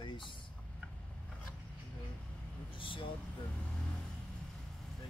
페이스 시어들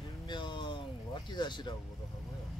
일명 와키자시라고도 하고요.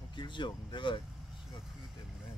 뭐 길죠. 내가 키가 크기 때문에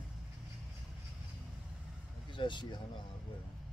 와키자시 하나 하고요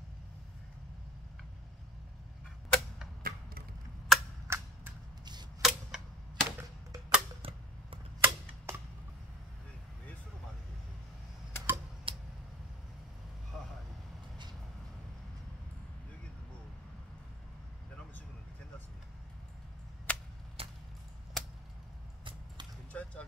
잘,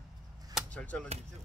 잘 잘라지죠?